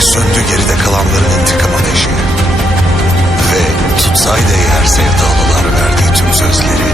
ve söndü geride kalanların intikam ateşi. Ve tutsaydı eğer sevdalılar verdiği tüm sözleri,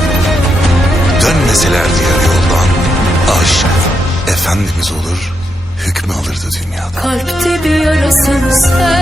dönmeseler diğer yoldan, aşk, Efendimiz olur, hükmü alırdı dünyada. Kalpte bir yarasın sen.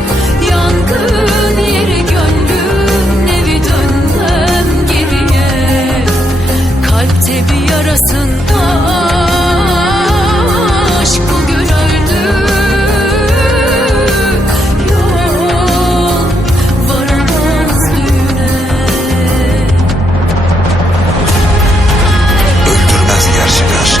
Öldürmez gerçek aşk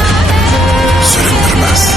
Süründürmez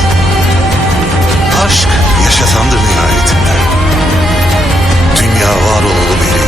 Aşk yaşatandır nihayetinde. Dünya var olalı beri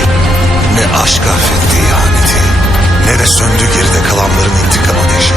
Ne aşk affetti ihaneti Ne de söndü geride kalanların intikam ateşi.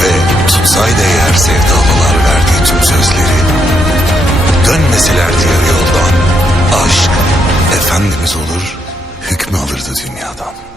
Ve tutsaydı eğer sevdalılar verdiği tüm sözleri Dönmeseler diğer yoldan Aşk efendimiz olur Hükmü alırdı dünyadan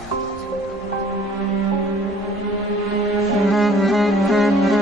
Thank you.